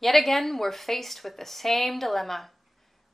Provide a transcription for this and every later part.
Yet again, we're faced with the same dilemma.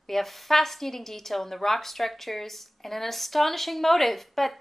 We have fascinating detail in the rock structures and an astonishing motive, but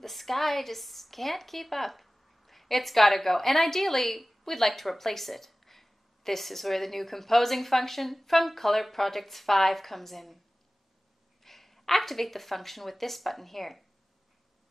the sky just can't keep up. It's gotta go, and ideally, we'd like to replace it. This is where the new composing function from Color Projects 5 comes in. Activate the function with this button here.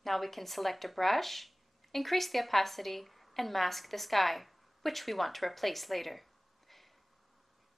Now we can select a brush, increase the opacity, and mask the sky, which we want to replace later.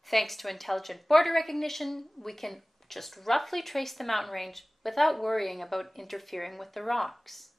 Thanks to intelligent border recognition, we can just roughly trace the mountain range without worrying about interfering with the rocks.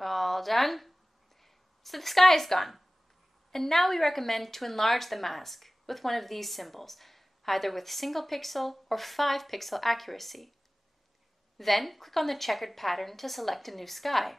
All done. So the sky is gone. And now we recommend to enlarge the mask with one of these symbols either with single pixel or 5 pixel accuracy. Then click on the checkered pattern to select a new sky.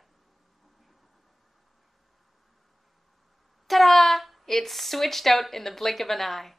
Ta-da! It's switched out in the blink of an eye.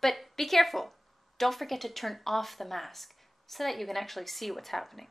But be careful. Don't forget to turn off the mask so that you can actually see what's happening.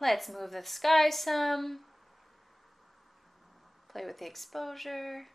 Let's move the sky some. Play with the exposure.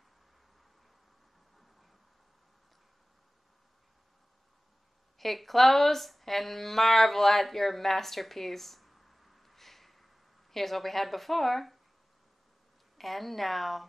Hit close and marvel at your masterpiece. Here's what we had before. And now.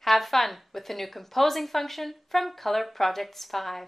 Have fun with the new composing function from Color Projects 5.